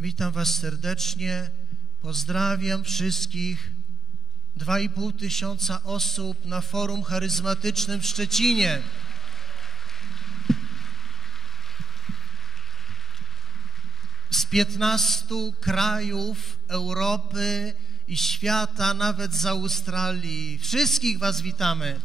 Witam Was serdecznie. Pozdrawiam wszystkich 2,5 tysiąca osób na forum charyzmatycznym w Szczecinie. Z 15 krajów Europy i świata, nawet z Australii. Wszystkich Was witamy.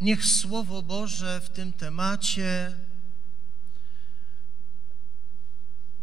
Niech Słowo Boże w tym temacie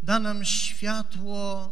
da nam światło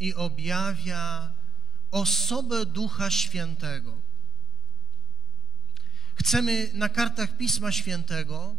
i objawia osobę Ducha Świętego. Chcemy na kartach Pisma Świętego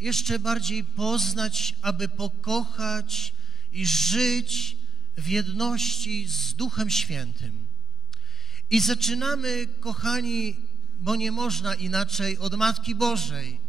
jeszcze bardziej poznać, aby pokochać i żyć w jedności z Duchem Świętym. I zaczynamy, kochani, bo nie można inaczej, od Matki Bożej.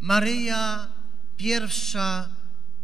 Maryja pierwsza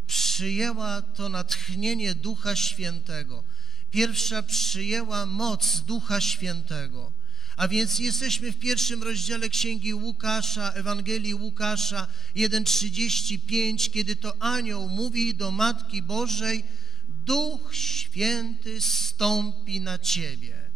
przyjęła to natchnienie Ducha Świętego. Pierwsza przyjęła moc Ducha Świętego. A więc jesteśmy w pierwszym rozdziale Księgi Łukasza, Ewangelii Łukasza 1,35, kiedy to anioł mówi do Matki Bożej, Duch Święty stąpi na Ciebie.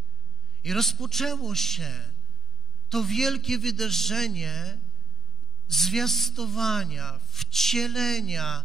I rozpoczęło się to wielkie wydarzenie zwiastowania, wcielenia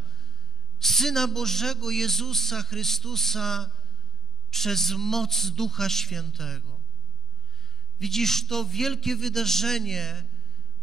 Syna Bożego Jezusa Chrystusa przez moc Ducha Świętego. Widzisz, to wielkie wydarzenie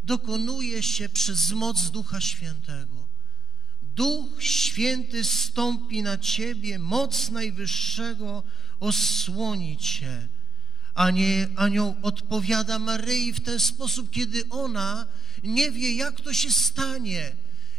dokonuje się przez moc Ducha Świętego. Duch Święty stąpi na Ciebie, moc Najwyższego osłoni Cię. A nie anioł odpowiada Maryi w ten sposób, kiedy ona nie wie, jak to się stanie,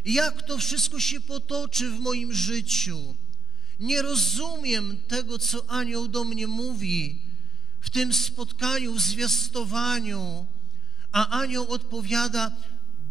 jak to wszystko się potoczy w moim życiu. Nie rozumiem tego, co anioł do mnie mówi w tym spotkaniu, w zwiastowaniu, a anioł odpowiada,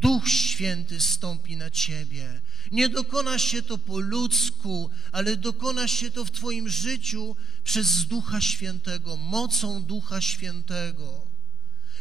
Duch Święty stąpi na ciebie. Nie dokona się to po ludzku, ale dokona się to w Twoim życiu przez Ducha Świętego, mocą Ducha Świętego.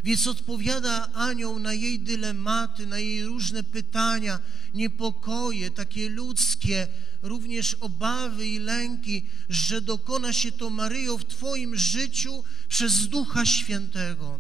Więc odpowiada anioł na jej dylematy, na jej różne pytania, niepokoje, takie ludzkie, również obawy i lęki, że dokona się to Maryjo w Twoim życiu przez Ducha Świętego.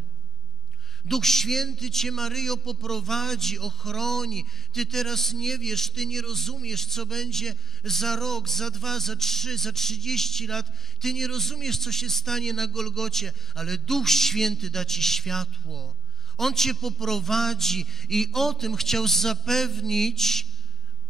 Duch Święty Cię, Maryjo, poprowadzi, ochroni. Ty teraz nie wiesz, Ty nie rozumiesz, co będzie za rok, za dwa, za trzy, za trzydzieści lat. Ty nie rozumiesz, co się stanie na Golgocie, ale Duch Święty da Ci światło. On Cię poprowadzi i o tym chciał zapewnić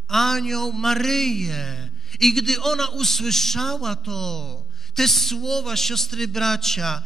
anioł Maryję. I gdy ona usłyszała to, te słowa, siostry, bracia,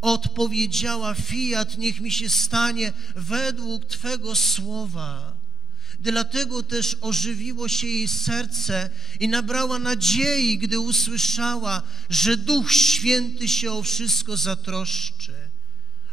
odpowiedziała: Fiat, niech mi się stanie według Twego słowa. Dlatego też ożywiło się jej serce i nabrała nadziei, gdy usłyszała, że Duch Święty się o wszystko zatroszczy.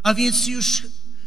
A więc już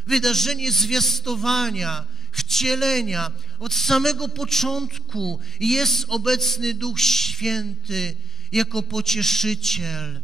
wydarzenie zwiastowania, wcielenia, od samego początku jest obecny Duch Święty jako pocieszyciel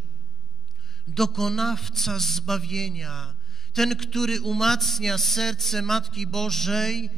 dokonawca zbawienia, ten, który umacnia serce Matki Bożej,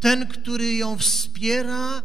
ten, który ją wspiera,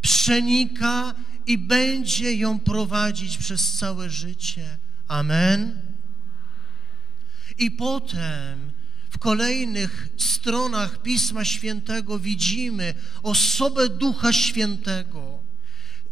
przenika i będzie ją prowadzić przez całe życie. Amen. I potem w kolejnych stronach Pisma Świętego widzimy osobę Ducha Świętego.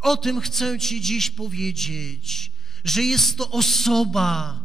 O tym chcę Ci dziś powiedzieć że jest to osoba,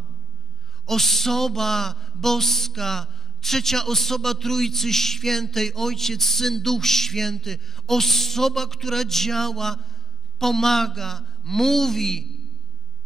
osoba boska, trzecia osoba Trójcy Świętej, Ojciec, Syn, Duch Święty, osoba, która działa, pomaga, mówi,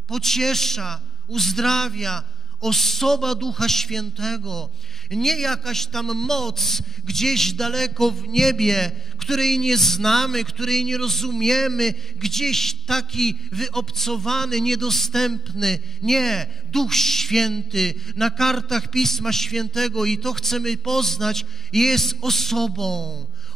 pociesza, uzdrawia, osoba Ducha Świętego, nie jakaś tam moc gdzieś daleko w niebie, której nie znamy, której nie rozumiemy, gdzieś taki wyobcowany, niedostępny. Nie, Duch Święty. Na kartach Pisma Świętego i to chcemy poznać, jest osobą,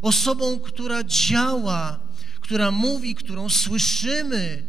osobą, która działa, która mówi, którą słyszymy,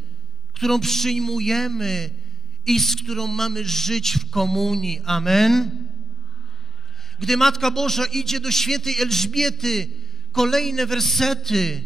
którą przyjmujemy i z którą mamy żyć w komunii. Amen. Gdy Matka Boża idzie do świętej Elżbiety, kolejne wersety.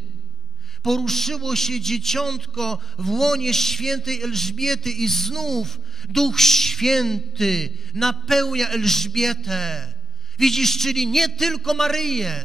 Poruszyło się dzieciątko w łonie świętej Elżbiety i znów Duch Święty napełnia Elżbietę. Widzisz, czyli nie tylko Maryję,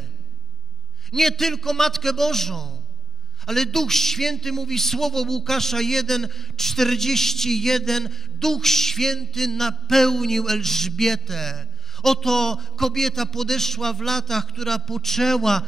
nie tylko Matkę Bożą, ale Duch Święty mówi słowo Łukasza 1, 41. Duch Święty napełnił Elżbietę. Oto kobieta podeszła w latach, która poczęła.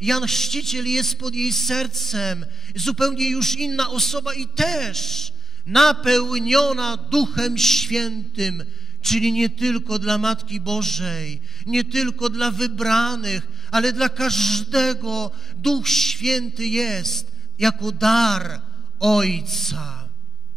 Jan Chrzciciel jest pod jej sercem. Zupełnie już inna osoba i też napełniona Duchem Świętym, czyli nie tylko dla Matki Bożej, nie tylko dla wybranych, ale dla każdego Duch Święty jest jako dar Ojca,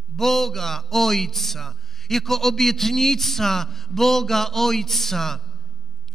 Boga Ojca, jako obietnica Boga Ojca.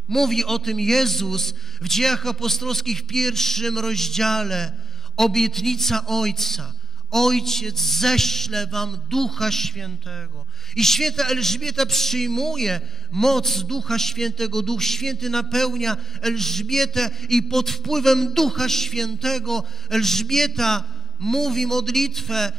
Mówi o tym Jezus w dziejach apostolskich w pierwszym rozdziale. Obietnica Ojca. Ojciec ześle wam Ducha Świętego. I święta Elżbieta przyjmuje moc Ducha Świętego. Duch Święty napełnia Elżbietę i pod wpływem Ducha Świętego Elżbieta mówi modlitwę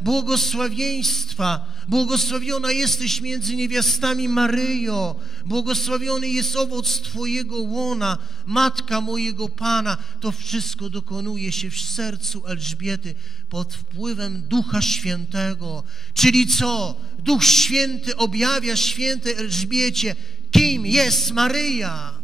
błogosławieństwa. Błogosławiona jesteś między niewiastami Maryjo, błogosławiony jest owoc Twojego łona, matka mojego Pana. To wszystko dokonuje się w sercu Elżbiety pod wpływem Ducha Świętego. Czyli co? Duch Święty objawia świętej Elżbiecie, kim jest Maryja.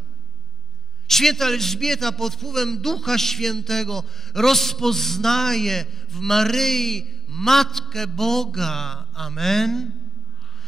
Święta Elżbieta pod wpływem Ducha Świętego rozpoznaje w Maryi Matkę Boga. Amen.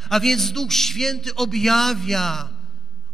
A więc Duch Święty objawia,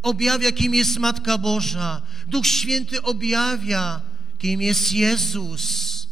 objawia, kim jest Matka Boża. Duch Święty objawia, kim jest Jezus,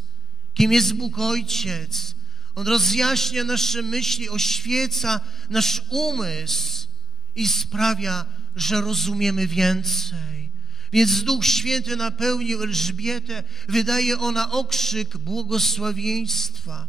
kim jest Bóg Ojciec. On rozjaśnia nasze myśli, oświeca nasz umysł i sprawia, że rozumiemy więcej. Więc Duch Święty napełnił Elżbietę, wydaje ona okrzyk błogosławieństwa.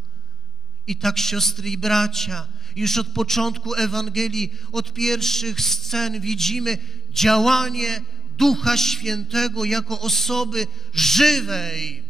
I tak, siostry i bracia, już od początku Ewangelii, od pierwszych scen widzimy działanie Ducha Świętego jako osoby żywej.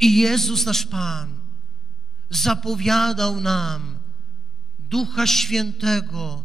I Jezus nasz Pan zapowiadał nam Ducha Świętego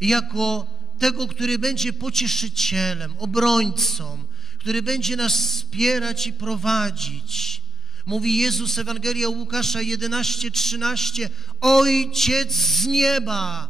jako tego, który będzie pocieszycielem, obrońcą, który będzie nas wspierać i prowadzić. Mówi Jezus, Ewangelia Łukasza 11, 13, Ojciec z nieba,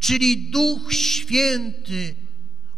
czyli Duch Święty.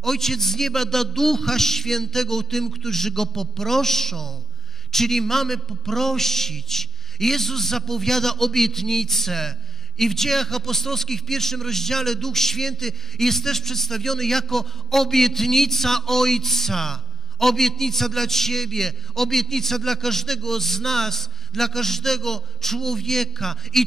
Ojciec z nieba da Ducha Świętego tym, którzy Go poproszą. Czyli mamy poprosić. Jezus zapowiada obietnicę. I w dziejach apostolskich w pierwszym rozdziale Duch Święty jest też przedstawiony jako obietnica Ojca. Obietnica dla Ciebie, obietnica dla każdego z nas, dla każdego człowieka. I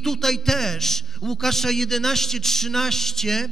tutaj też, Łukasza 11, 13,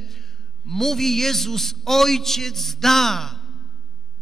mówi Jezus, Ojciec da,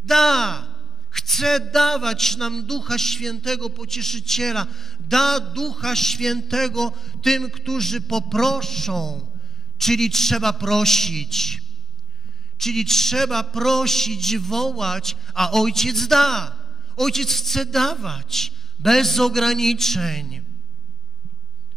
da, chce dawać nam Ducha Świętego, Pocieszyciela. Da Ducha Świętego tym, którzy poproszą, czyli trzeba prosić. Czyli trzeba prosić, wołać, a Ojciec da. Ojciec chce dawać bez ograniczeń.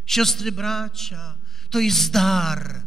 Siostry, bracia, to jest dar.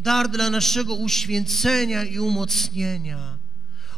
Dar dla naszego uświęcenia i umocnienia.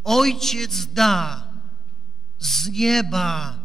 Ojciec da z nieba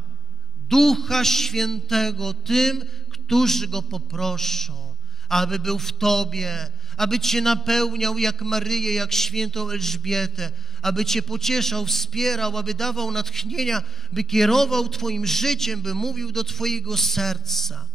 Ducha Świętego tym, którzy Go poproszą, aby był w Tobie, aby Cię napełniał jak Maryję, jak świętą Elżbietę, aby Cię pocieszał, wspierał, aby dawał natchnienia, by kierował Twoim życiem, by mówił do Twojego serca.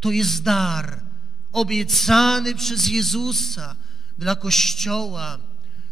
To jest dar obiecany przez Jezusa dla Kościoła,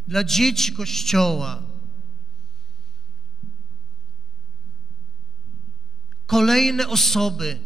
dla dzieci Kościoła. Kolejne osoby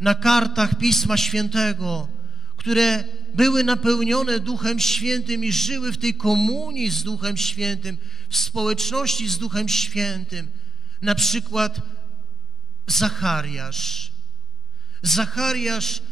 na kartach Pisma Świętego, które były napełnione Duchem Świętym i żyły w tej komunii z Duchem Świętym, w społeczności z Duchem Świętym. Na przykład Zachariasz. Zachariasz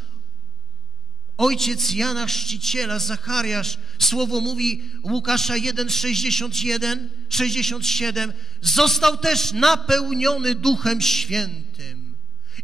ojciec Jana Chrzciciela, Zachariasz, słowo mówi Łukasza 1, 61, 67, został też napełniony Duchem Świętym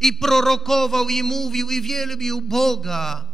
i prorokował i mówił i wielbił Boga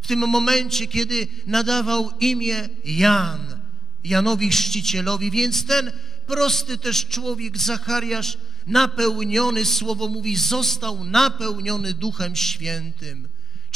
w tym momencie, kiedy nadawał imię Jan, Janowi Chrzcicielowi. Więc ten prosty też człowiek, Zachariasz, napełniony, słowo mówi, został napełniony Duchem Świętym.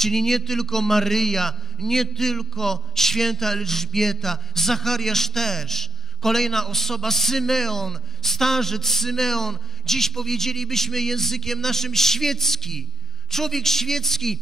Czyli nie tylko Maryja, nie tylko święta Elżbieta, Zachariasz też. Kolejna osoba, Symeon, starzec Symeon, dziś powiedzielibyśmy językiem naszym świecki. Człowiek świecki,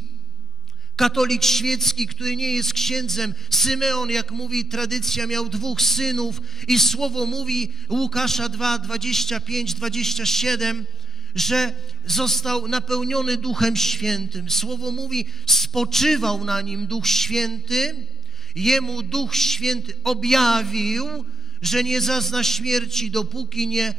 katolik świecki, który nie jest księdzem. Symeon, jak mówi tradycja, miał dwóch synów i słowo mówi Łukasza 2, 25, 27, że został napełniony Duchem Świętym. Słowo mówi, spoczywał na nim Duch Święty, jemu Duch Święty objawił, że nie zazna śmierci, dopóki nie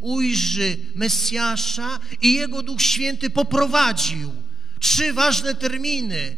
ujrzy Mesjasza i jego Duch Święty poprowadził. Trzy ważne terminy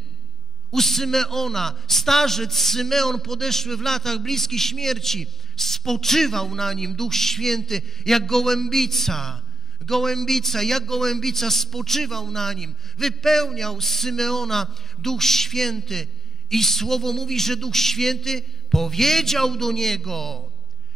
u Symeona. Starzec Symeon podeszły w latach bliskich śmierci. Spoczywał na nim Duch Święty jak gołębica gołębica, jak gołębica spoczywał na nim, wypełniał Symeona Duch Święty. I słowo mówi, że Duch Święty powiedział do niego.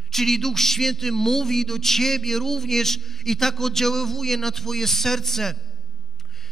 Czyli Duch Święty mówi do ciebie również i tak oddziaływuje na twoje serce.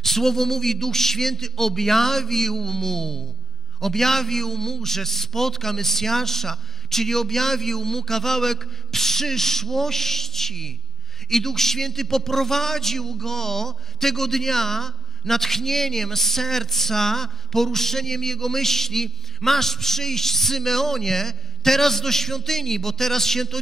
Słowo mówi, Duch Święty objawił mu, objawił mu, że spotka Mesjasza, czyli objawił mu kawałek przyszłości. I Duch Święty poprowadził go tego dnia natchnieniem serca, poruszeniem jego myśli. Masz przyjść, Symeonie, teraz do świątyni, bo teraz się to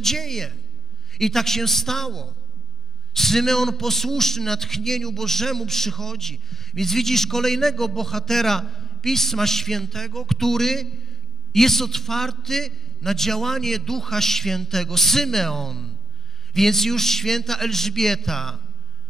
dzieje. I tak się stało. Symeon posłuszny natchnieniu Bożemu przychodzi. Więc widzisz kolejnego bohatera Pisma Świętego, który jest otwarty na działanie Ducha Świętego. Symeon. Więc już święta Elżbieta,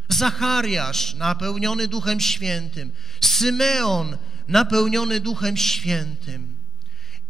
Zachariasz napełniony Duchem Świętym, Symeon napełniony Duchem Świętym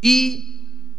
i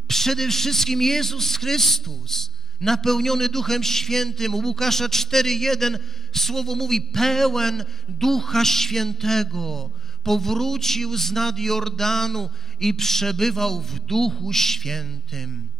przede wszystkim Jezus Chrystus napełniony Duchem Świętym. Łukasza 4:1 słowo mówi pełen Ducha Świętego. Powrócił z nad Jordanu i przebywał w Duchu Świętym.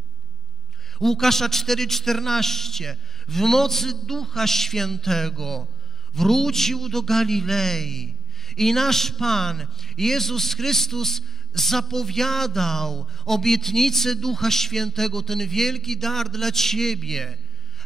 Łukasza 4:14 w mocy Ducha Świętego wrócił do Galilei. I nasz Pan, Jezus Chrystus, zapowiadał obietnicę Ducha Świętego, ten wielki dar dla Ciebie,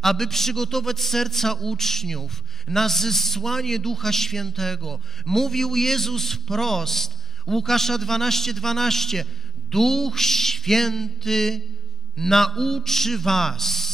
aby przygotować serca uczniów na zesłanie Ducha Świętego. Mówił Jezus wprost, Łukasza 12, 12, Duch Święty nauczy was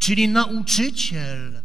czyli nauczyciel.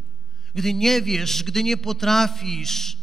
Gdy nie wiesz, gdy nie potrafisz,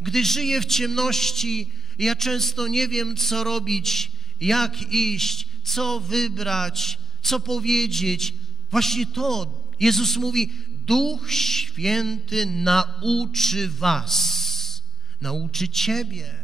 gdy żyję w ciemności, ja często nie wiem, co robić, jak iść, co wybrać, co powiedzieć. Właśnie to Jezus mówi: Duch Święty nauczy Was, nauczy Ciebie.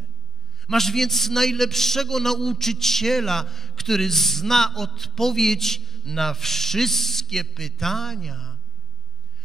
Masz więc najlepszego nauczyciela, który zna odpowiedź na wszystkie pytania,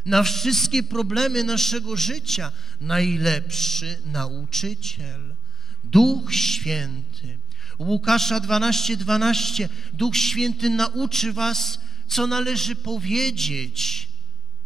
na wszystkie problemy naszego życia. Najlepszy nauczyciel, Duch Święty. Łukasza 12, 12. Duch Święty nauczy was, co należy powiedzieć,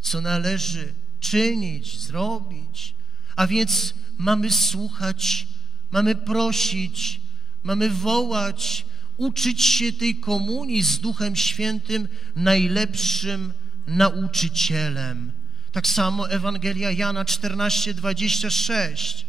co należy czynić, zrobić. A więc mamy słuchać, mamy prosić, mamy wołać, uczyć się tej komunii z Duchem Świętym najlepszym nauczycielem. Tak samo Ewangelia Jana 14, 26.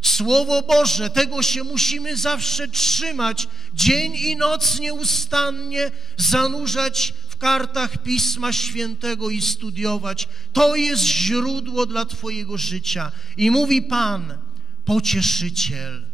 Słowo Boże, tego się musimy zawsze trzymać, dzień i noc nieustannie zanurzać w kartach Pisma Świętego i studiować. To jest źródło dla Twojego życia. I mówi Pan, pocieszyciel,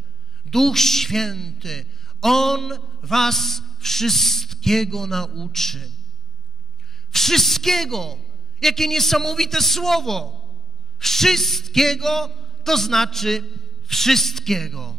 Duch Święty, On was wszystkiego nauczy. Wszystkiego. Jakie niesamowite słowo. Wszystkiego to znaczy wszystkiego.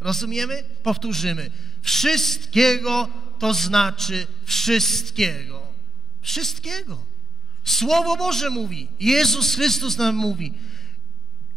Rozumiemy? Powtórzymy. Wszystkiego to znaczy wszystkiego. Wszystkiego. Słowo Boże mówi, Jezus Chrystus nam mówi,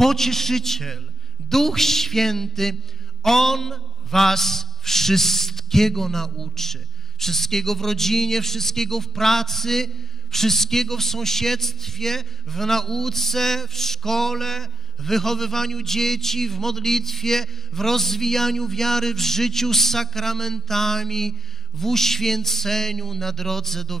pocieszyciel, Duch Święty, On was wszystkiego nauczy. Wszystkiego w rodzinie, wszystkiego w pracy, wszystkiego w sąsiedztwie, w nauce, w szkole, w wychowywaniu dzieci, w modlitwie, w rozwijaniu wiary, w życiu z sakramentami, w uświęceniu na drodze do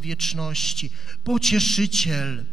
wieczności. Pocieszyciel,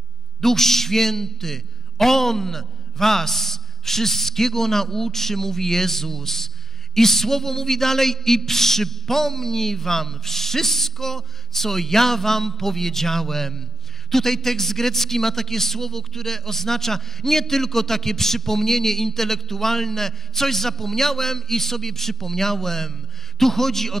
Duch Święty, On was wszystkiego nauczy, mówi Jezus. I słowo mówi dalej, i przypomni wam wszystko, co ja wam powiedziałem. Tutaj tekst grecki ma takie słowo, które oznacza nie tylko takie przypomnienie intelektualne, coś zapomniałem i sobie przypomniałem. Tu chodzi o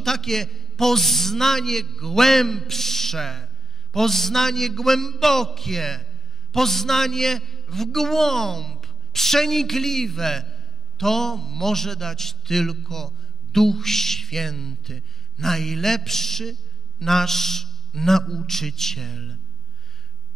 takie poznanie głębsze, poznanie głębokie, poznanie w głąb, przenikliwe. To może dać tylko Duch Święty, najlepszy nasz nauczyciel.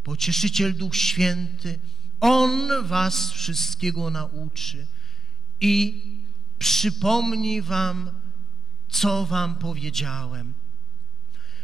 Pocieszyciel Duch Święty, On was wszystkiego nauczy i przypomni wam, co wam powiedziałem.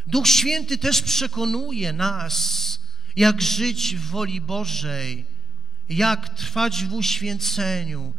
Duch Święty też przekonuje nas, jak żyć w woli Bożej, jak trwać w uświęceniu.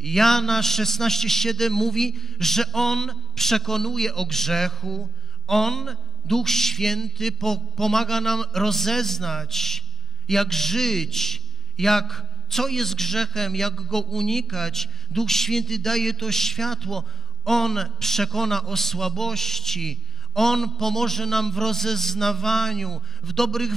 Jana 16,7 mówi, że On przekonuje o grzechu, On Duch Święty po, pomaga nam rozeznać, jak żyć, jak, co jest grzechem, jak go unikać. Duch Święty daje to światło. On przekona o słabości, On pomoże nam w rozeznawaniu, w dobrych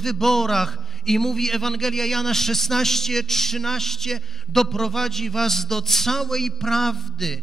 wyborach. I mówi Ewangelia Jana 16, 13, doprowadzi was do całej prawdy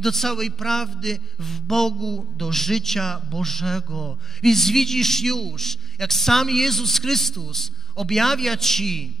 do całej prawdy w Bogu, do życia Bożego. Więc widzisz już, jak sam Jezus Chrystus objawia Ci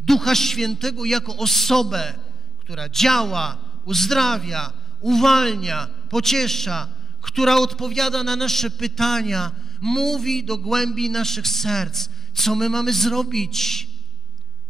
Ducha Świętego jako osobę, która działa, uzdrawia, uwalnia, pociesza, która odpowiada na nasze pytania, mówi do głębi naszych serc, co my mamy zrobić.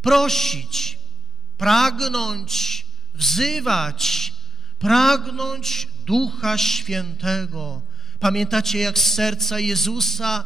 Prosić, pragnąć, wzywać, pragnąć Ducha Świętego. Pamiętacie, jak z serca Jezusa,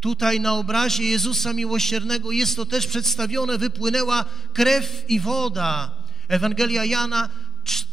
tutaj na obrazie Jezusa Miłosiernego jest to też przedstawione, wypłynęła krew i woda. Ewangelia Jana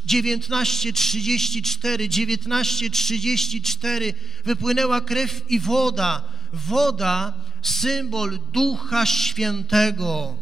19:34, 19:34 wypłynęła krew i woda. Woda, symbol Ducha Świętego.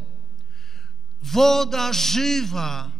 Woda żywa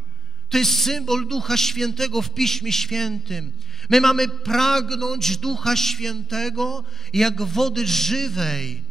to jest symbol Ducha Świętego w Piśmie Świętym. My mamy pragnąć Ducha Świętego jak wody żywej.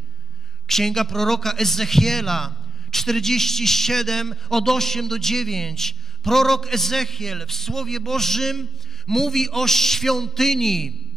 Księga proroka Ezechiela 47 od 8 do 9. Prorok Ezechiel w Słowie Bożym mówi o świątyni.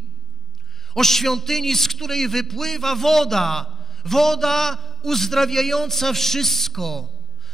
O świątyni, z której wypływa woda. Woda uzdrawiająca wszystko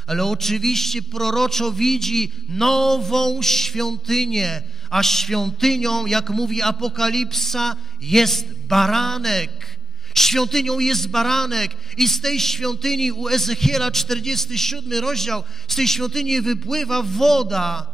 ale oczywiście proroczo widzi nową świątynię, a świątynią, jak mówi Apokalipsa, jest baranek. Świątynią jest baranek i z tej świątyni u Ezechiela 47 rozdział, z tej świątyni wypływa woda.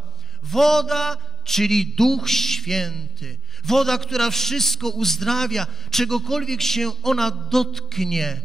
Woda, czyli Duch Święty. Woda, która wszystko uzdrawia, czegokolwiek się ona dotknie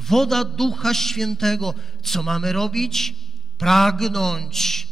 woda Ducha Świętego. Co mamy robić? Pragnąć.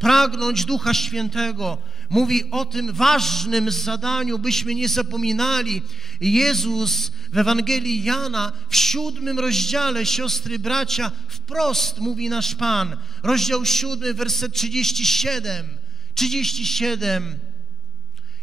Pragnąć Ducha Świętego. Mówi o tym ważnym zadaniu, byśmy nie zapominali. Jezus w Ewangelii Jana w siódmym rozdziale, siostry, bracia, wprost mówi nasz Pan. Rozdział siódmy, werset 37. 37.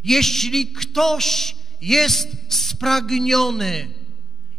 Jeśli ktoś jest spragniony,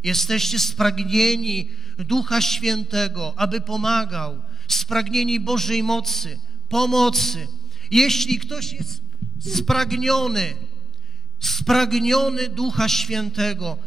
Jesteście spragnieni Ducha Świętego, aby pomagał, spragnieni Bożej mocy, pomocy. Jeśli ktoś jest spragniony, spragniony Ducha Świętego,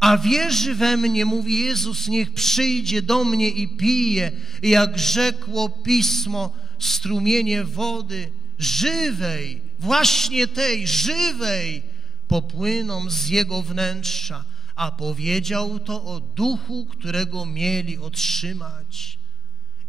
a wierzy we mnie, mówi Jezus, niech przyjdzie do mnie i pije, jak rzekło Pismo, strumienie wody żywej, właśnie tej żywej, popłyną z jego wnętrza, a powiedział to o duchu, którego mieli otrzymać.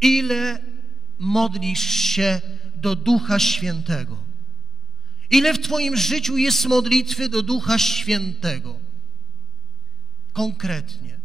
Ile modlisz się do Ducha Świętego? Ile w Twoim życiu jest modlitwy do Ducha Świętego? Konkretnie.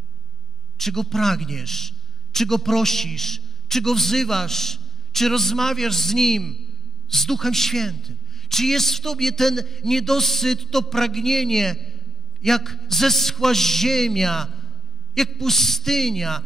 Czy go pragniesz? Czy go prosisz? Czy go wzywasz? Czy rozmawiasz z nim, z Duchem Świętym? Czy jest w Tobie ten niedosyt, to pragnienie, jak zeschła ziemia, jak pustynia?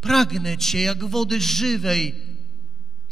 Pragnę Cię, jak wody żywej.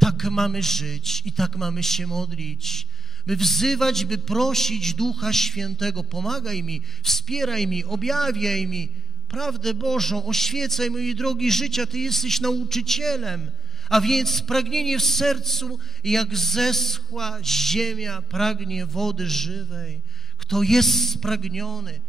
Tak mamy żyć i tak mamy się modlić by wzywać, by prosić Ducha Świętego. Pomagaj mi, wspieraj mi, objawiaj mi prawdę Bożą, oświecaj moje drogi życia. Ty jesteś nauczycielem. A więc pragnienie w sercu, jak zeschła ziemia, pragnie wody żywej. Kto jest spragniony,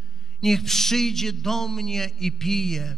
niech przyjdzie do mnie i pije.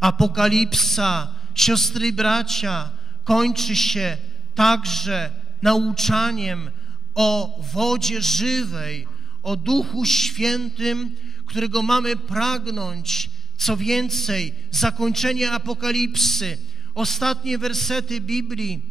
Apokalipsa, siostry bracia, kończy się także nauczaniem o wodzie żywej, o Duchu Świętym, którego mamy pragnąć. Co więcej, zakończenie Apokalipsy, ostatnie wersety Biblii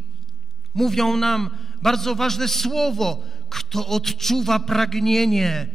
mówią nam bardzo ważne słowo, kto odczuwa pragnienie.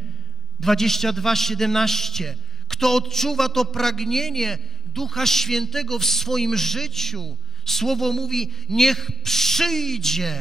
22:17. Kto odczuwa to pragnienie Ducha Świętego w swoim życiu, słowo mówi: niech przyjdzie.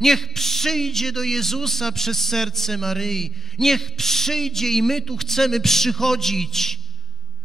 Niech przyjdzie do Jezusa przez serce Maryi. Niech przyjdzie i my tu chcemy przychodzić.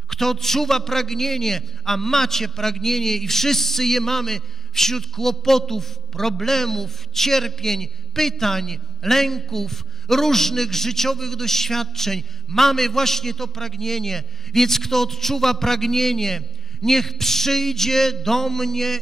Kto odczuwa pragnienie, a macie pragnienie i wszyscy je mamy wśród kłopotów, problemów, cierpień, pytań, lęków, różnych życiowych doświadczeń, mamy właśnie to pragnienie. Więc kto odczuwa pragnienie, niech przyjdzie do mnie,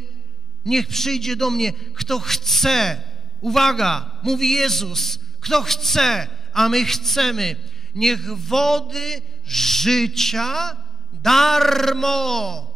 niech przyjdzie do mnie, kto chce. Uwaga, mówi Jezus, kto chce, a my chcemy, niech wody życia darmo,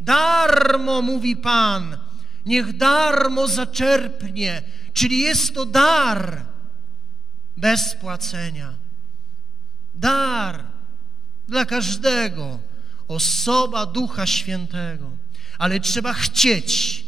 darmo, mówi Pan, niech darmo zaczerpnie, czyli jest to dar bez płacenia. Dar dla każdego, osoba Ducha Świętego, ale trzeba chcieć,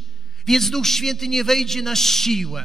więc Duch Święty nie wejdzie na siłę.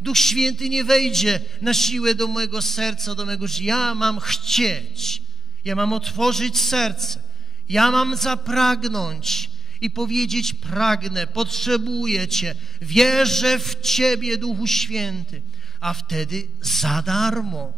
Duch Święty nie wejdzie na siłę do mojego serca, do mojego życia. Ja mam chcieć, ja mam otworzyć serce, ja mam zapragnąć i powiedzieć: Pragnę, potrzebuję Cię, wierzę w Ciebie, Duchu Święty. A wtedy za darmo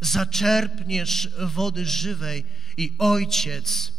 zaczerpniesz wody żywej i Ojciec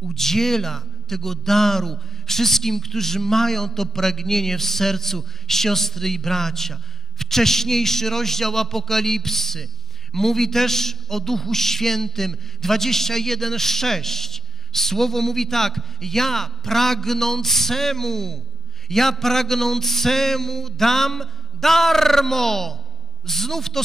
udziela tego daru wszystkim, którzy mają to pragnienie w sercu, siostry i bracia. Wcześniejszy rozdział Apokalipsy mówi też o Duchu Świętym 21:6. Słowo mówi tak: Ja pragnącemu, ja pragnącemu dam darmo. Znów to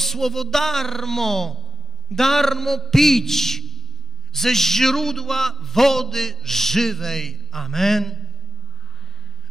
słowo darmo, darmo pić ze źródła wody żywej. Amen.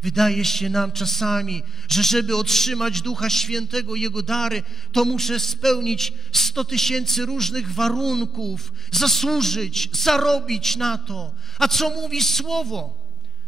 Wydaje się nam czasami, że żeby otrzymać Ducha Świętego, Jego dary, to muszę spełnić sto tysięcy różnych warunków, zasłużyć, zarobić na to. A co mówi Słowo?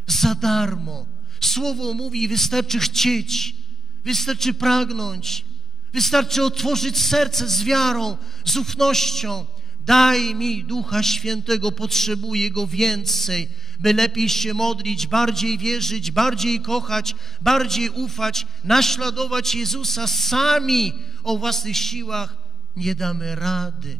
Za darmo. Słowo mówi, wystarczy chcieć, wystarczy pragnąć, wystarczy otworzyć serce z wiarą, z ufnością, Daj mi Ducha Świętego, potrzebuję Go więcej, by lepiej się modlić, bardziej wierzyć, bardziej kochać, bardziej ufać, naśladować Jezusa. Sami o własnych siłach nie damy rady.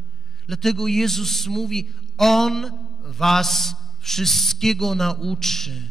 Dlatego Jezus mówi, On was wszystkiego nauczy.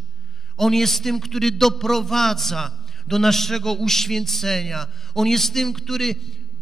On jest tym, który doprowadza do naszego uświęcenia. On jest tym, który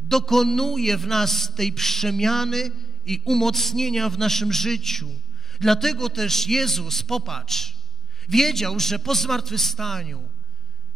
dokonuje w nas tej przemiany, i umocnienia w naszym życiu. Dlatego też Jezus, popatrz, wiedział, że po zmartwychwstaniu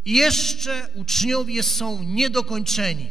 jeszcze uczniowie są niedokończeni.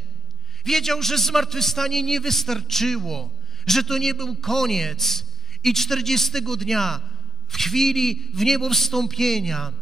Wiedział, że zmartwychwstanie nie wystarczyło, że to nie był koniec i czterdziestego dnia, w chwili w niebo wstąpienia,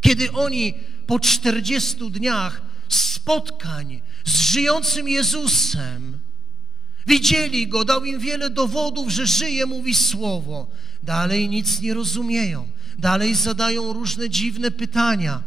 kiedy oni po czterdziestu dniach z spotkań z żyjącym Jezusem. Widzieli Go, dał im wiele dowodów, że żyje, mówi Słowo. Dalej nic nie rozumieją. Dalej zadają różne dziwne pytania.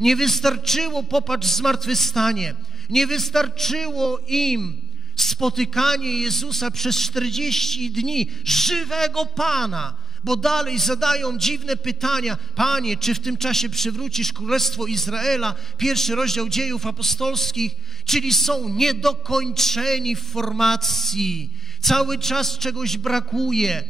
Nie wystarczyło, popatrz, zmartwychwstanie. Nie wystarczyło im spotykanie Jezusa przez 40 dni, żywego Pana, bo dalej zadają dziwne pytania. Panie, czy w tym czasie przywrócisz Królestwo Izraela? Pierwszy rozdział dziejów apostolskich, czyli są niedokończeni w formacji. Cały czas czegoś brakuje.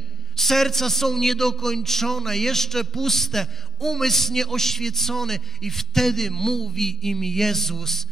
Serca są niedokończone, jeszcze puste, umysł nieoświecony i wtedy mówi im Jezus.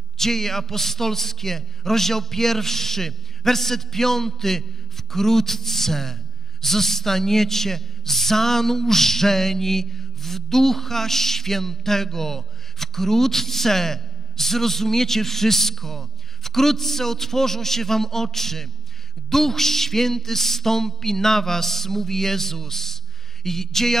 Dzieje apostolskie, rozdział pierwszy, werset piąty. Wkrótce zostaniecie zanurzeni w Ducha Świętego. Wkrótce zrozumiecie wszystko. Wkrótce otworzą się wam oczy. Duch Święty stąpi na was, mówi Jezus. I Dzieje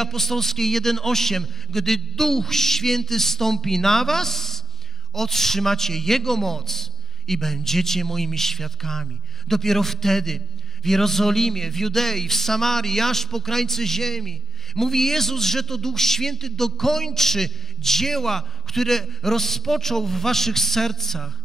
apostolskie 1:8. Gdy Duch Święty stąpi na was, otrzymacie Jego moc i będziecie moimi świadkami. Dopiero wtedy w Jerozolimie, w Judei, w Samarii, aż po krańce ziemi. Mówi Jezus, że to Duch Święty dokończy dzieła, które rozpoczął w waszych sercach.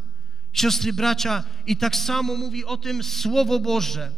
Siostry, bracia, i tak samo mówi o tym Słowo Boże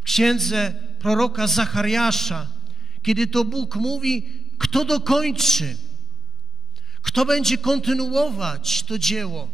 w księdze proroka Zachariasza, kiedy to Bóg mówi, kto dokończy, kto będzie kontynuować to dzieło.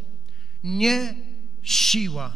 Nie siła,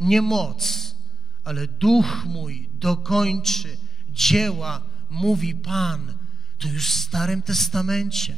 nie moc, ale duch mój dokończy dzieła, mówi Pan. To już w Starym Testamencie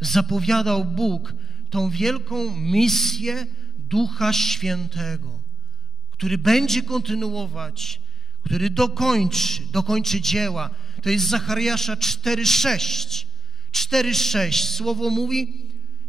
zapowiadał Bóg tą wielką misję Ducha Świętego, który będzie kontynuować, który dokończy, dokończy dzieła. To jest Zachariasza 4,6. 4,6. Słowo mówi,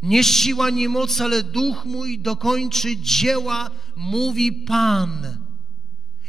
nie siła, nie moc, ale duch mój dokończy dzieła, mówi Pan.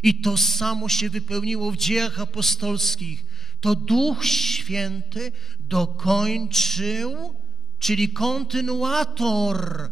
I to samo się wypełniło w dziejach apostolskich. To Duch Święty dokończył, czyli kontynuator,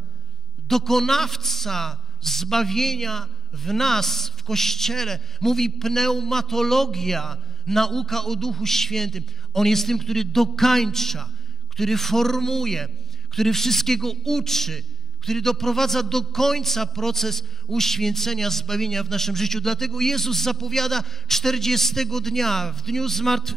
dokonawca zbawienia w nas, w Kościele. Mówi pneumatologia, nauka o Duchu Świętym. On jest tym, który dokańcza, który formuje, który wszystkiego uczy, który doprowadza do końca proces uświęcenia, zbawienia w naszym życiu. Dlatego Jezus zapowiada 40 dnia, w dniu, zmartw,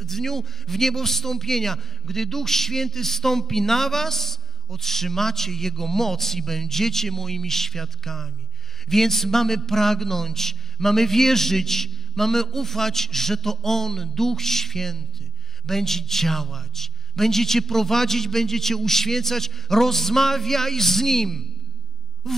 w dniu w niebo wstąpienia, gdy Duch Święty stąpi na was, otrzymacie Jego moc i będziecie moimi świadkami. Więc mamy pragnąć, mamy wierzyć, mamy ufać, że to On, Duch Święty, będzie działać Będziecie prowadzić, będziecie uświęcać, rozmawiaj z Nim,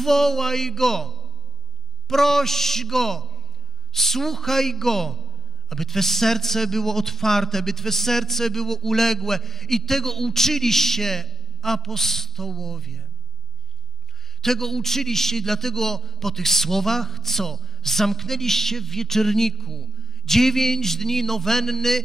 wołaj Go, proś Go, słuchaj Go, aby Twe serce było otwarte, aby Twe serce było uległe i tego uczyli się apostołowie. Tego uczyliście i dlatego po tych słowach co? Zamknęliście w wieczerniku. Dziewięć dni nowenny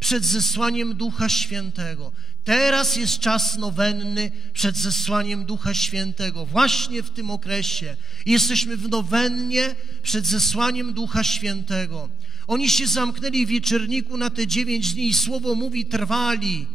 przed zesłaniem Ducha Świętego. Teraz jest czas nowenny przed zesłaniem Ducha Świętego. Właśnie w tym okresie jesteśmy w nowennie przed zesłaniem Ducha Świętego. Oni się zamknęli w wieczerniku na te dziewięć dni i słowo mówi trwali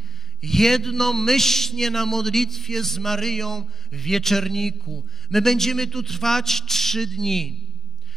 jednomyślnie na modlitwie z Maryją w wieczerniku. My będziemy tu trwać trzy dni.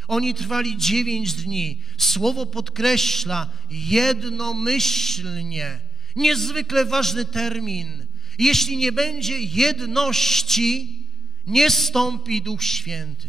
Oni trwali dziewięć dni. Słowo podkreśla jednomyślnie. Niezwykle ważny termin. Jeśli nie będzie jedności, nie stąpi Duch Święty.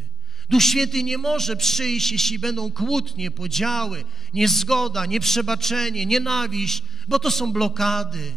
Duch Święty nie może przyjść, jeśli będą kłótnie, podziały, niezgoda, nieprzebaczenie, nienawiść, bo to są blokady.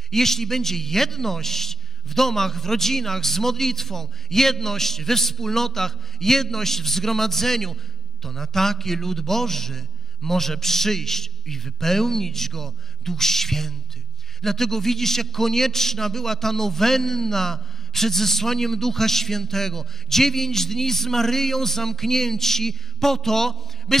Jeśli będzie jedność, w domach, w rodzinach, z modlitwą, jedność we wspólnotach, jedność w zgromadzeniu, to na taki lud Boży może przyjść i wypełnić go Duch Święty. Dlatego widzisz, jak konieczna była ta nowenna przed zesłaniem Ducha Świętego. Dziewięć dni z Maryją zamknięci po to, by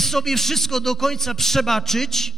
sobie wszystko do końca przebaczyć,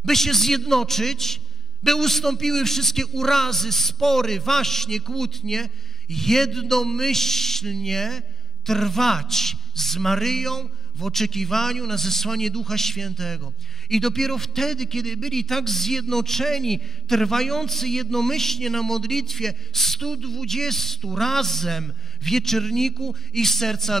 by się zjednoczyć, by ustąpiły wszystkie urazy, spory, waśnie, kłótnie jednomyślnie trwać z Maryją w oczekiwaniu na zesłanie Ducha Świętego. I dopiero wtedy, kiedy byli tak zjednoczeni, trwający jednomyślnie na modlitwie 120 razem w wieczerniku, ich serca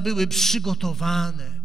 były przygotowane,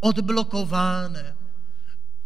odblokowane,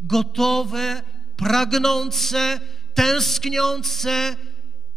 gotowe, pragnące, tęskniące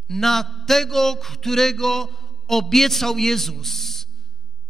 na tego, którego obiecał Jezus.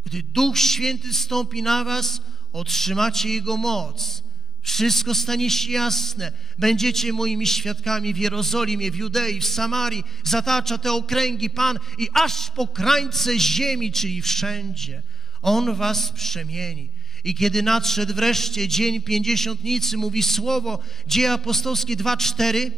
Gdy Duch Święty stąpi na was, otrzymacie Jego moc. Wszystko stanie się jasne. Będziecie moimi świadkami w Jerozolimie, w Judei, w Samarii. Zatacza te okręgi Pan i aż po krańce ziemi, czyli wszędzie. On was przemieni. I kiedy nadszedł wreszcie dzień pięćdziesiątnicy, mówi słowo, dzieje apostolskie 2:4,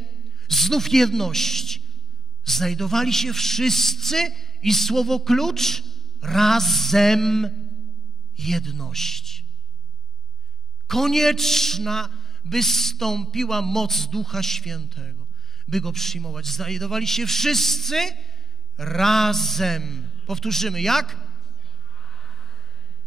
znów jedność. Znajdowali się wszyscy i słowo klucz razem jedność. Konieczna, by stąpiła moc Ducha Świętego, by go przyjmować. Znajdowali się wszyscy razem. Powtórzymy, jak?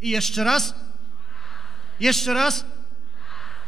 I jeszcze raz. Jeszcze raz.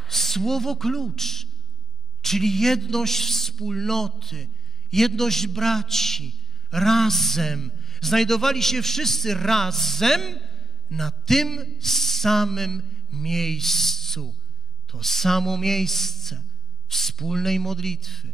Słowo klucz, czyli jedność wspólnoty, jedność braci, razem. Znajdowali się wszyscy razem na tym samym miejscu. To samo miejsce wspólnej modlitwy.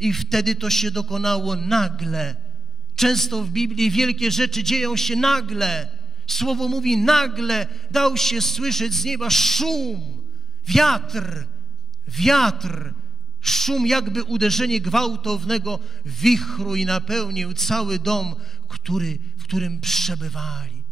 I wtedy to się dokonało nagle. Często w Biblii wielkie rzeczy dzieją się nagle. Słowo mówi nagle, dał się słyszeć z nieba szum, wiatr, wiatr, szum jakby uderzenie gwałtownego wichru i napełnił cały dom, który, w którym przebywali.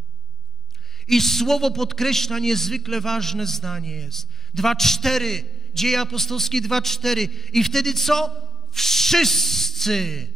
I słowo podkreśla niezwykle ważne zdanie jest. 2.4, dzieje apostolskie 2.4 i wtedy co? Wszyscy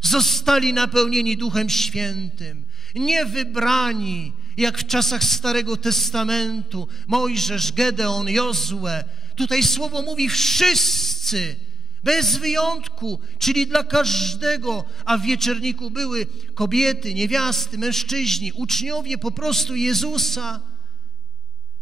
zostali napełnieni Duchem Świętym, nie wybrani, jak w czasach Starego Testamentu, Mojżesz, Gedeon, Jozue. Tutaj słowo mówi wszyscy, bez wyjątku, czyli dla każdego, a w wieczerniku były kobiety, niewiasty, mężczyźni, uczniowie po prostu Jezusa.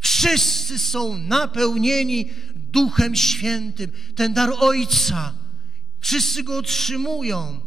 Wszyscy są napełnieni Duchem Świętym, ten dar Ojca. Wszyscy go otrzymują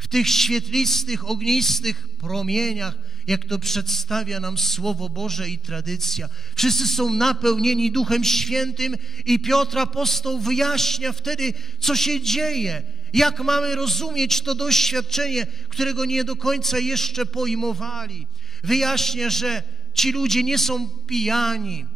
w tych świetlistych, ognistych promieniach, jak to przedstawia nam Słowo Boże i tradycja. Wszyscy są napełnieni Duchem Świętym i Piotr apostoł wyjaśnia wtedy, co się dzieje, jak mamy rozumieć to doświadczenie, którego nie do końca jeszcze pojmowali. Wyjaśnia, że ci ludzie nie są pijani,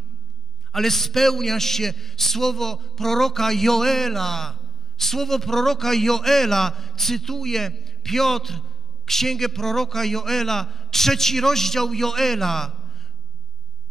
ale spełnia się słowo proroka Joela. Słowo proroka Joela cytuje Piotr księgę proroka Joela, trzeci rozdział Joela.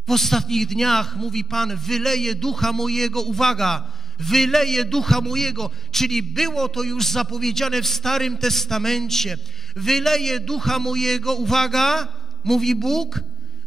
W ostatnich dniach, mówi Pan, wyleje ducha mojego, uwaga, wyleje ducha mojego, czyli było to już zapowiedziane w Starym Testamencie. Wyleje ducha mojego, uwaga, mówi Bóg,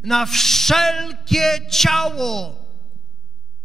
na wszelkie ciało,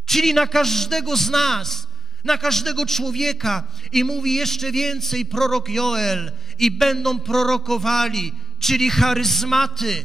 czyli na każdego z nas na każdego człowieka. I mówi jeszcze więcej prorok Joel i będą prorokowali, czyli charyzmaty,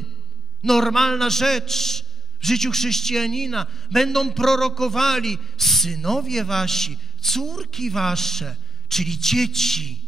normalna rzecz w życiu chrześcijanina. Będą prorokowali synowie wasi, córki wasze, czyli dzieci,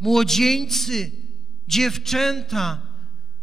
młodzieńcy, dziewczęta,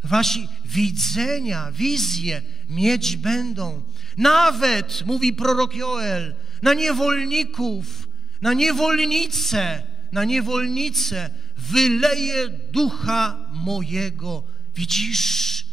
wasi widzenia, wizje mieć będą. Nawet, mówi prorok Joel, na niewolników, na niewolnice, na niewolnice wyleje ducha mojego. Widzisz,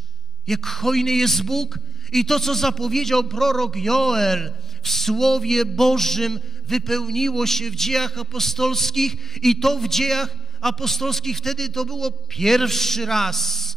jak hojny jest Bóg i to, co zapowiedział prorok Joel w Słowie Bożym wypełniło się w dziejach apostolskich i to w dziejach apostolskich wtedy to było pierwszy raz.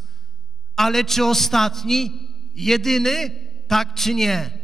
Ale czy ostatni? Jedyny? Tak czy nie?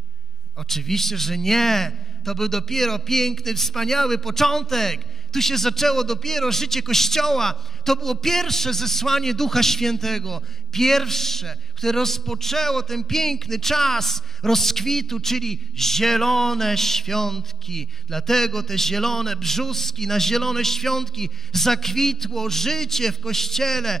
Oczywiście, że nie. To był dopiero piękny, wspaniały początek. Tu się zaczęło dopiero życie Kościoła. To było pierwsze zesłanie Ducha Świętego. Pierwsze, które rozpoczęło ten piękny czas rozkwitu, czyli zielone świątki. Dlatego te zielone brzuski na zielone świątki zakwitło życie w Kościele,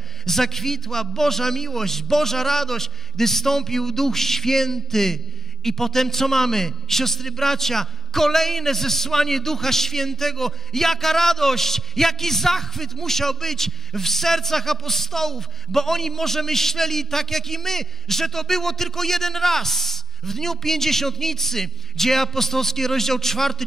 zakwitła Boża miłość, Boża radość, gdy stąpił Duch Święty. I potem co mamy? Siostry, bracia, kolejne zesłanie Ducha Świętego. Jaka radość, jaki zachwyt musiał być w sercach apostołów, bo oni może myśleli tak jak i my, że to było tylko jeden raz. W dniu pięćdziesiątnicy, dzieje apostolskie, rozdział 4,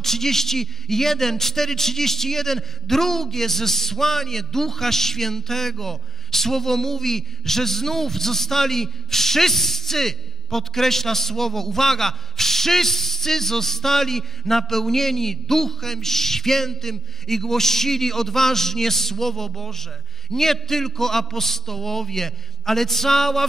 31, 4, 31, drugie zesłanie Ducha Świętego. Słowo mówi, że znów zostali wszyscy podkreśla słowo, uwaga, wszyscy zostali napełnieni Duchem Świętym i głosili odważnie Słowo Boże. Nie tylko apostołowie, ale cała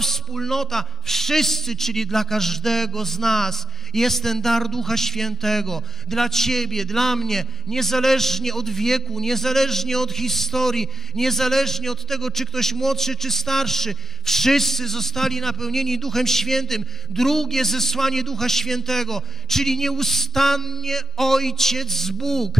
wspólnota, wszyscy, czyli dla każdego z nas jest ten dar Ducha Świętego. Dla Ciebie, dla mnie, niezależnie od wieku, niezależnie od historii, niezależnie od tego, czy ktoś młodszy, czy starszy, wszyscy zostali napełnieni Duchem Świętym. Drugie zesłanie Ducha Świętego, czyli nieustannie Ojciec Bóg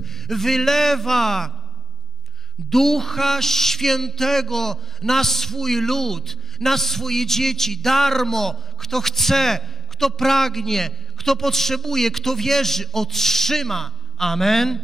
wylewa Ducha Świętego na swój lud, na swoje dzieci, darmo. Kto chce, kto pragnie, kto potrzebuje, kto wierzy, otrzyma. Amen.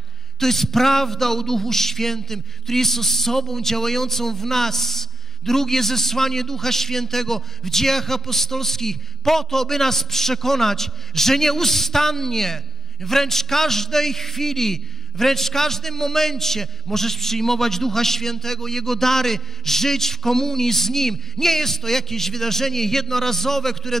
To jest prawda o Duchu Świętym, który jest osobą działającą w nas. Drugie zesłanie Ducha Świętego w dziejach apostolskich, po to, by nas przekonać, że nieustannie, wręcz każdej chwili Wręcz w każdym momencie możesz przyjmować Ducha Świętego, Jego dary, żyć w komunii z Nim. Nie jest to jakieś wydarzenie jednorazowe, które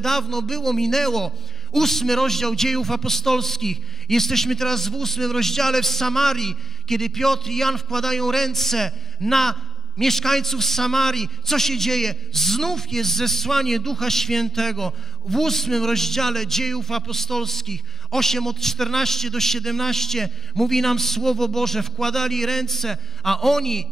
dawno było, minęło. Ósmy rozdział dziejów apostolskich. Jesteśmy teraz w ósmym rozdziale w Samarii, kiedy Piotr i Jan wkładają ręce na mieszkańców Samarii. Co się dzieje? Znów jest zesłanie Ducha Świętego. W ósmym rozdziale dziejów apostolskich 8 od 14 do 17 mówi nam Słowo Boże, wkładali ręce, a oni,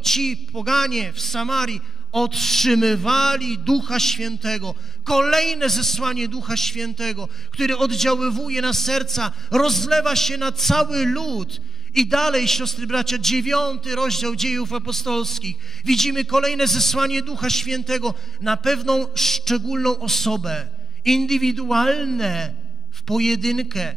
ci poganie w Samarii, otrzymywali Ducha Świętego. Kolejne zesłanie Ducha Świętego, który oddziaływuje na serca, rozlewa się na cały lud. I dalej, siostry, bracia, dziewiąty rozdział dziejów apostolskich. Widzimy kolejne zesłanie Ducha Świętego na pewną szczególną osobę, indywidualne, w pojedynkę,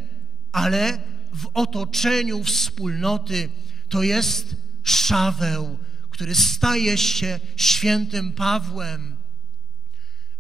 ale w otoczeniu wspólnoty to jest Szaweł, który staje się świętym Pawłem.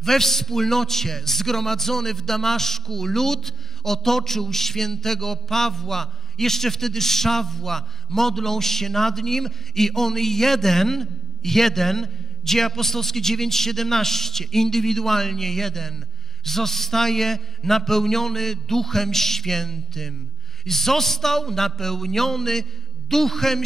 We wspólnocie zgromadzony w Damaszku lud otoczył świętego Pawła, jeszcze wtedy Szawła, modlą się nad nim i on jeden, jeden, Dzieje apostolskie 9:17, indywidualnie jeden, zostaje napełniony Duchem Świętym. Został napełniony Duchem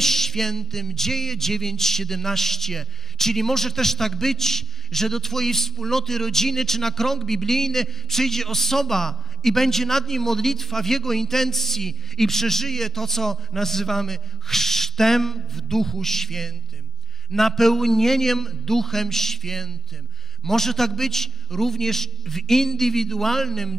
Świętym. Dzieje 9:17. Czyli może też tak być, że do Twojej wspólnoty rodziny czy na krąg biblijny przyjdzie osoba i będzie nad nim modlitwa w jego intencji i przeżyje to, co nazywamy chrztem w Duchu Świętym, napełnieniem Duchem Świętym. Może tak być również w indywidualnym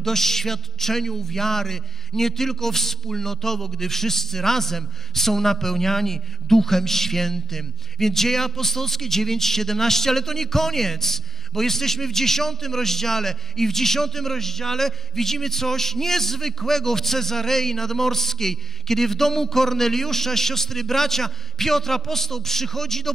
doświadczeniu wiary, nie tylko wspólnotowo, gdy wszyscy razem są napełniani Duchem Świętym. Więc Dzieje Apostolskie 9:17, ale to nie koniec, bo jesteśmy w dziesiątym rozdziale i w dziesiątym rozdziale widzimy coś niezwykłego w Cezarei Nadmorskiej, kiedy w domu Korneliusza, siostry bracia, Piotr apostoł przychodzi do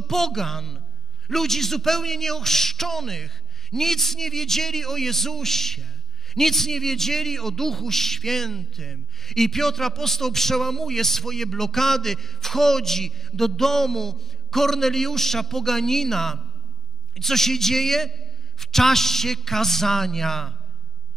pogan, ludzi zupełnie nieochrzczonych, nic nie wiedzieli o Jezusie, nic nie wiedzieli o Duchu Świętym. I Piotr apostoł przełamuje swoje blokady, wchodzi do domu Korneliusza, poganina. I co się dzieje? W czasie kazania,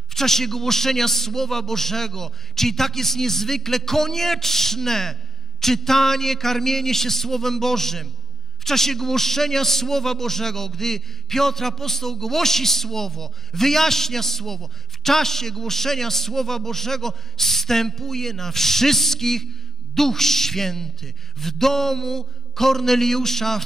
w czasie głoszenia Słowa Bożego, czyli tak jest niezwykle konieczne czytanie, karmienie się Słowem Bożym czasie głoszenia Słowa Bożego, gdy Piotr apostoł głosi Słowo, wyjaśnia Słowo, w czasie głoszenia Słowa Bożego stępuje na wszystkich Duch Święty w domu Korneliusza w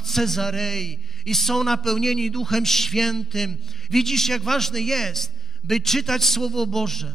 Cezarei i są napełnieni Duchem Świętym. Widzisz, jak ważne jest, by czytać Słowo Boże,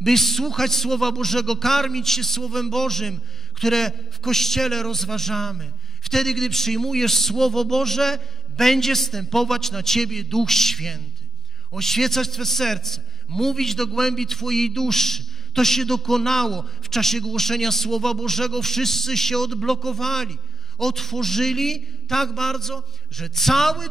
by słuchać Słowa Bożego, karmić się Słowem Bożym, które w Kościele rozważamy. Wtedy, gdy przyjmujesz Słowo Boże, będzie stępować na Ciebie Duch Święty, oświecać Twe serce, mówić do głębi Twojej duszy. To się dokonało w czasie głoszenia Słowa Bożego. Wszyscy się odblokowali, otworzyli tak bardzo, że cały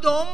dom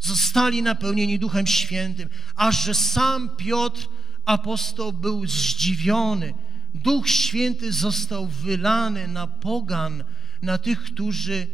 zostali napełnieni Duchem Świętym, aż że sam Piotr, apostoł, był zdziwiony. Duch Święty został wylany na pogan, na tych, którzy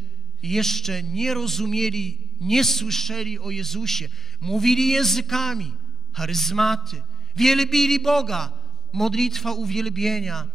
jeszcze nie rozumieli, nie słyszeli o Jezusie. Mówili językami, charyzmaty, wielbili Boga, modlitwa uwielbienia,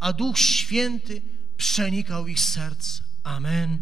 a Duch Święty przenikał ich serce. Amen.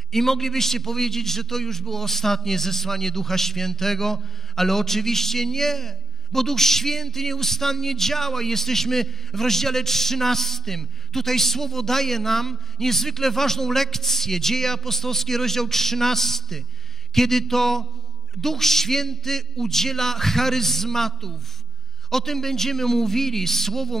I moglibyście powiedzieć, że to już było ostatnie zesłanie Ducha Świętego, ale oczywiście nie, bo Duch Święty nieustannie działa. Jesteśmy w rozdziale 13. Tutaj Słowo daje nam niezwykle ważną lekcję. Dzieje apostolskie, rozdział 13, kiedy to Duch Święty udziela charyzmatów. O tym będziemy mówili. Słowo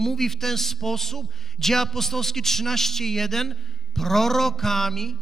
mówi w ten sposób. Dzieje apostolskie 13:1 prorokami,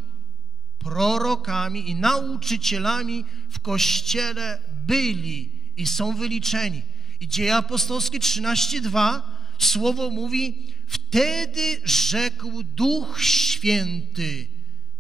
prorokami i nauczycielami w kościele byli i są wyliczeni. I dzieje apostolskie 13:2 słowo mówi: Wtedy rzekł Duch Święty.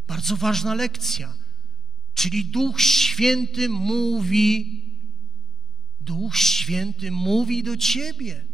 Bardzo ważna lekcja. Czyli Duch Święty mówi, Duch Święty mówi do ciebie.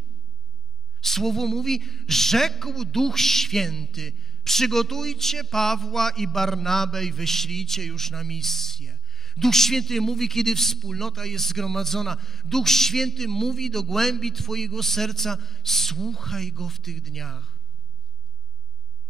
Słowo mówi: Rzekł Duch Święty Przygotujcie Pawła i Barnabę i wyślijcie już na misję. Duch Święty mówi, kiedy wspólnota jest zgromadzona. Duch Święty mówi do głębi Twojego serca: słuchaj go w tych dniach.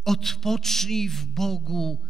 Odpocznij w Bogu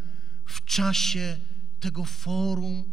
w czasie tego forum,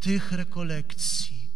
tych rekolekcji.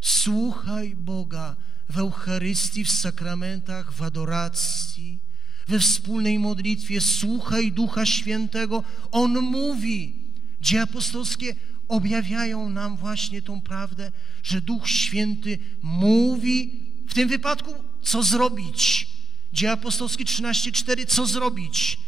Słuchaj Boga w Eucharystii, w sakramentach, w adoracji we wspólnej modlitwie, słuchaj Ducha Świętego. On mówi. Dzieje apostolskie objawiają nam właśnie tą prawdę, że Duch Święty mówi w tym wypadku, co zrobić. Dzieje apostolskie 13:4, co zrobić.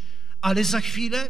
Ale za chwilę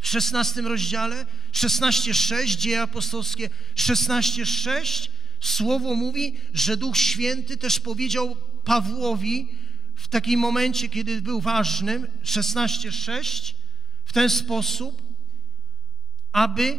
w 16 rozdziale, 16:6, Dzieje apostolskie 16:6, słowo mówi, że Duch Święty też powiedział Pawłowi, w takim momencie, kiedy był ważnym, 16:6, w ten sposób, aby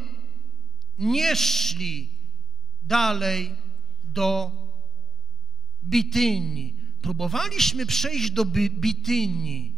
nie szli dalej do Bitynii. Próbowaliśmy przejść do Bitynii,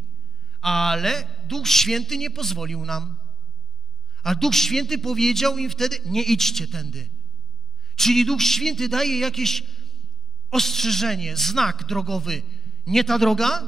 ale Duch Święty nie pozwolił nam. A Duch Święty powiedział im wtedy, nie idźcie tędy. Czyli Duch Święty daje jakieś ostrzeżenie, znak drogowy, nie ta droga,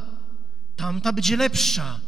tamta będzie lepsza.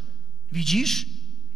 Widzisz?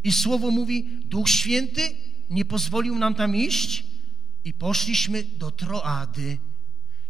I słowo mówi, Duch Święty nie pozwolił nam tam iść i poszliśmy do Troady.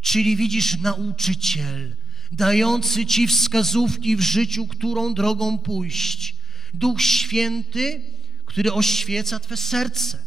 Czyli widzisz, nauczyciel, dający ci wskazówki w życiu, którą drogą pójść. Duch Święty, który oświeca Twe serce.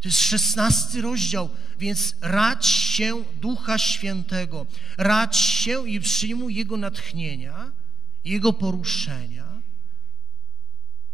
To jest szesnasty rozdział, więc radź się Ducha Świętego, radź się i przyjmuj Jego natchnienia, Jego poruszenia,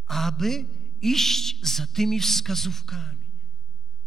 aby iść za tymi wskazówkami.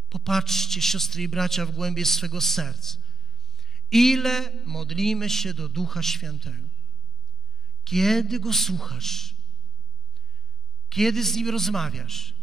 Popatrzcie, siostry i bracia, w głębie swego serca. Ile modlimy się do Ducha Świętego. Kiedy Go słuchasz? Kiedy z Nim rozmawiasz?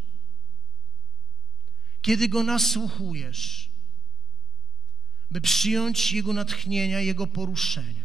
Kiedy Go nasłuchujesz? by przyjąć Jego natchnienia, Jego poruszenia.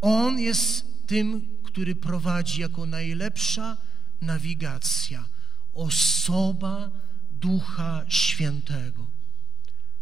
On jest tym, który prowadzi jako najlepsza nawigacja osoba Ducha Świętego,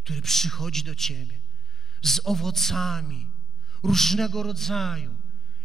który przychodzi do Ciebie z owocami różnego rodzaju.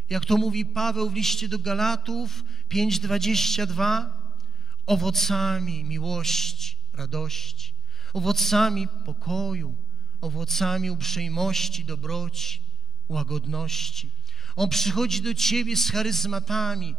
Jak to mówi Paweł w liście do Galatów 5:22, owocami miłości, radości, owocami pokoju, owocami uprzejmości, dobroci, łagodności. On przychodzi do ciebie z charyzmatami,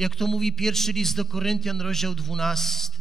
jak to mówi pierwszy list do Koryntian, rozdział 12.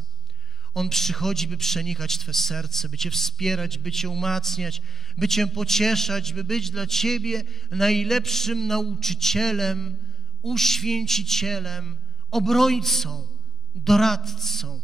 On przychodzi, by przenikać Twe serce, by Cię wspierać, by Cię umacniać, by Cię pocieszać, by być dla Ciebie najlepszym nauczycielem, uświęcicielem, obrońcą, doradcą.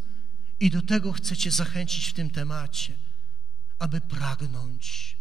I do tego chcę Cię zachęcić w tym temacie, aby pragnąć,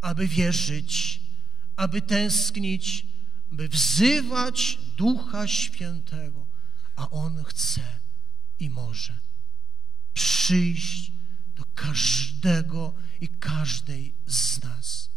aby wierzyć, aby tęsknić, by wzywać Ducha Świętego, a On chce i może przyjść do każdego i każdej z nas.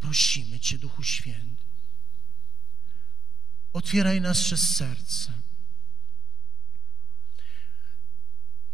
Prosimy Cię, Duchu Święty. Otwieraj nasze serce.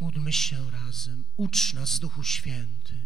Módlmy się razem. Ucz nas, Duchu Święty.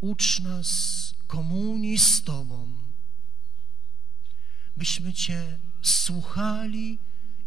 Ucz nas komunii z Tobą, byśmy Cię słuchali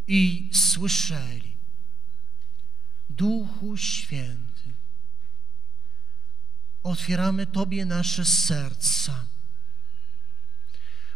i słyszeli. Duchu Święty, otwieramy Tobie nasze serca.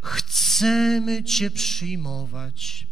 Chcemy Cię przyjmować.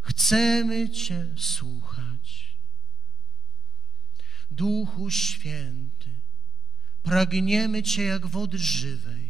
Chcemy Cię słuchać. Duchu Święty, pragniemy Cię jak wody żywej.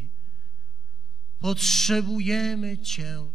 Potrzebujemy Cię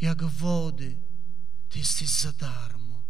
jak wody. Ty jesteś za darmo.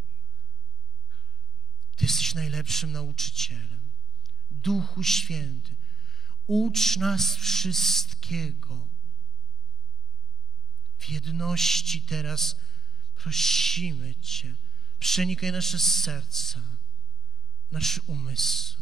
Ty jesteś najlepszym nauczycielem. Duchu Święty, ucz nas wszystkiego. W jedności teraz prosimy Cię, przenikaj nasze serca, nasze umysły.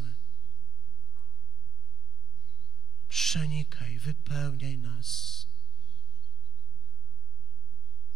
Przenikaj, wypełniaj nas.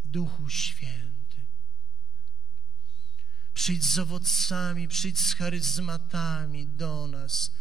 Duchu Święty. Przyjdź z owocami, przyjdź z charyzmatami do nas,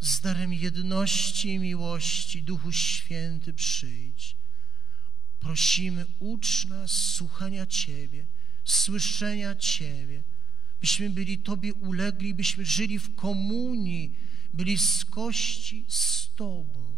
z darem jedności i miłości. Duchu Święty, przyjdź. Prosimy, ucz nas słuchania Ciebie, słyszenia Ciebie, byśmy byli Tobie ulegli, byśmy żyli w komunii, byli z kości z Tobą,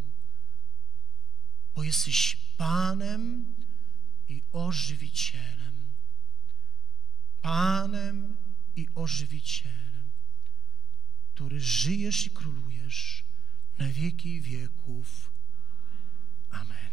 bo jesteś Panem i ożywicielem. Panem i ożywicielem, który żyjesz i królujesz na wieki wieków. Amen.